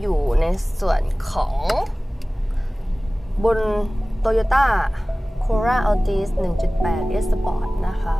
อยู่ในส่วนของบน Toyota Corolla Altis 1.8 S Sport นะคะ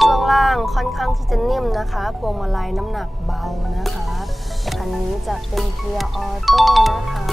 ช่วงล่างค่อนข้างที่จะนิ่มนะคะพวงมาลัยน้ำหนักเบานะคะ คันนี้จะเป็นเกียร์ออโต้นะคะ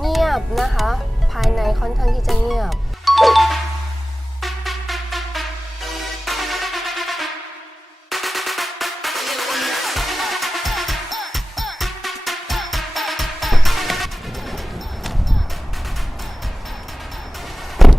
เงียบนะคะ ภายในค่อนข้างที่จะเงียบ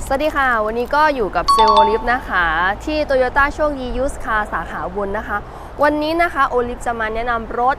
สวัสดีค่ะ วันนี้ก็อยู่กับเซลล์โอลิฟนะคะ ที่ Toyota โชคดียูสคาสาขาอุบนนะคะ วันนี้นะคะโอลิฟจะมาแนะนำรถ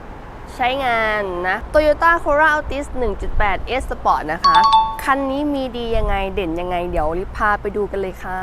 ใช้งานนะ Toyota Corolla Altis 1.8 S Sport นะคะ คันนี้มีดียังไงเด่นยังไง เดี๋ยวโอลิฟพาไปดูกันเลยค่ะ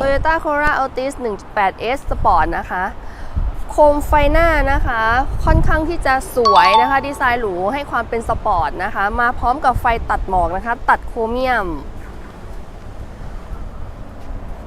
Toyota Corolla Altis 1.8 S Sport นะคะ โคมไฟหน้านะคะ ค่อนข้างที่จะสวยนะคะ ดีไซน์หรูให้ความเป็นสปอร์ตนะคะ มาพร้อมกับไฟตัดหมอกนะคะ ตัดโครเมียม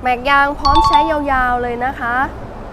แม็กยางพร้อมใช้ยาวๆเลยนะคะ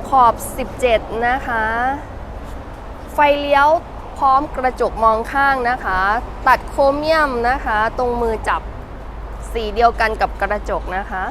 ขอบ 17 นะคะ ไฟเลี้ยวพร้อมกระจกมองข้างนะคะ ตัดโครเมียมนะคะ ตรงมือจับสีเดียวกันกับกระจกนะคะ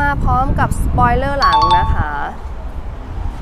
มาพร้อมกับสปอยเลอร์หลังนะคะ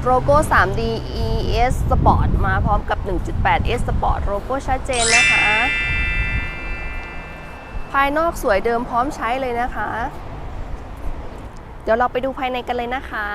โลโก้ 3D ES Sport มาพร้อมกับ 1.8 S Sport โลโก้ชัดเจนนะคะ ภายนอกสวยเดิมพร้อมใช้เลยนะคะ เดี๋ยวเราไปดูภายในกันเลยนะคะ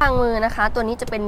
ทางมือนะคะ ตัวนี้จะเป็น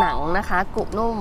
หนังนะคะกรุบนุ่ม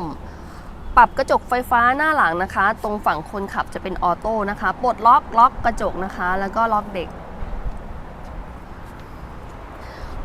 ปรับกระจกไฟฟ้าหน้าหลังนะคะ ตรงฝั่งคนขับจะเป็นออโต้นะคะปลดล็อกล็อกกระจกนะคะ แล้วก็ล็อกเด็ก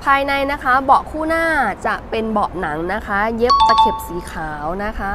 ภายในนะคะเบาะคู่หน้าจะเป็นเบาะหนังนะคะ เย็บตะเข็บสีขาวนะคะ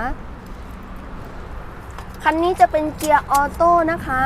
คันนี้จะเป็นเกียร์ออโต้นะคะ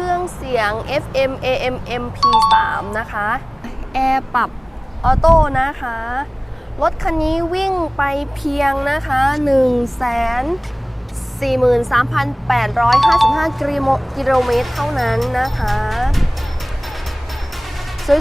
เครื่องเสียง FM AM MP3 นะคะ แอร์ปรับออโต้นะคะ รถคันนี้วิ่งไปเพียงนะคะ 1 4 3 8 5กิโกิโลเมตรเท่านั้นนะคะ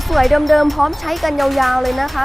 สวยๆ เดิมๆ พร้อมใช้กันยาวๆ เลยนะคะ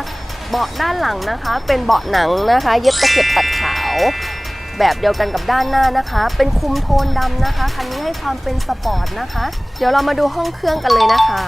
เบาะด้านหลังนะคะ เป็นเบาะหนังนะคะ เย็บตะเข็บตัดขาว แบบเดียวกันกับด้านหน้านะคะ เป็นคุมโทนดำนะคะ คันนี้ให้ความเป็นสปอร์ตนะคะ เดี๋ยวเรามาดูห้องเครื่องกันเลยนะคะ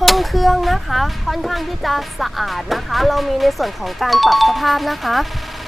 ห้องเครื่องนะคะ ค่อนข้างที่จะสะอาดนะคะ เรามีในส่วนของการปรับสภาพนะคะ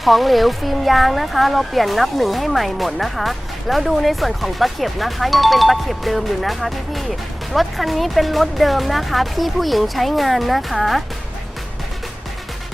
ของเหลวฟิล์มยางนะคะ เราเปลี่ยนนับหนึ่งให้ใหม่หมดนะคะ แล้วดูในส่วนของตะเข็บนะคะ ยังเป็นตะเข็บเดิมอยู่นะคะพี่ๆรถคันนี้เป็นรถเดิมนะคะ พี่ผู้หญิงใช้งานนะคะ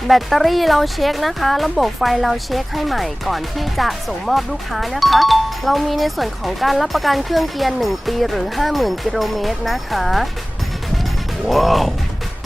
แบตเตอรี่เราเช็คนะคะ ระบบไฟเราเช็คให้ใหม่ก่อนที่จะส่งมอบลูกค้านะคะ เรามีในส่วนของการรับประกันเครื่องเกียร์ 1 ปีหรือ 50,000 กิโลเมตรนะคะ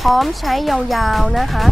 พร้อมใช้ยาวๆนะคะ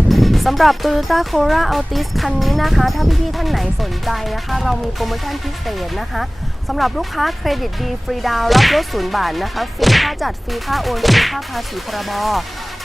สำหรับ Toyota Corolla Altis คันนี้นะคะ ถ้าพี่ๆท่านไหนสนใจนะคะ เรามีโปรโมชั่นพิเศษนะคะสำหรับลูกค้าเครดิตดีฟรีดาวน์รับรถศูนย์บาทนะคะ ฟรีค่าจัดฟรีค่าโอนฟรีค่าภาษีพรบ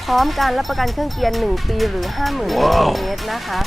พร้อมการรับประกันเครื่องเกียร์ 1 ปีหรือ 50,000กิโลเมตรนะคะ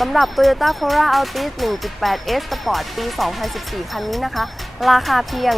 สำหรับ Toyota Corolla Altis 1.8 S Sport ปี 2014 คันนี้นะคะ ราคาเพียง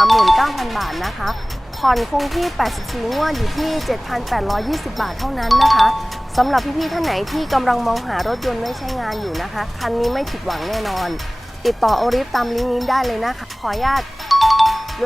439,000 บาทนะคะ ผ่อนคงที่ 84 งวดอยู่ที่ 7,820 บาทเท่านั้นนะคะสำหรับพี่ๆท่านไหนที่กำลังมองหารถยนต์ไว้ใช้งานอยู่นะคะ คันนี้ไม่ผิดหวังแน่นอน ติดต่อโอริฟตามลิงก์นี้ได้เลยนะคะ ขออนุญาต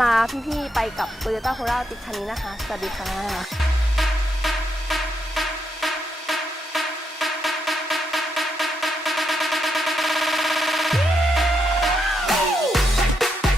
ลาพี่ๆไปกับ Toyota Corolla Altis คันนี้นะคะ สวัสดีค่ะ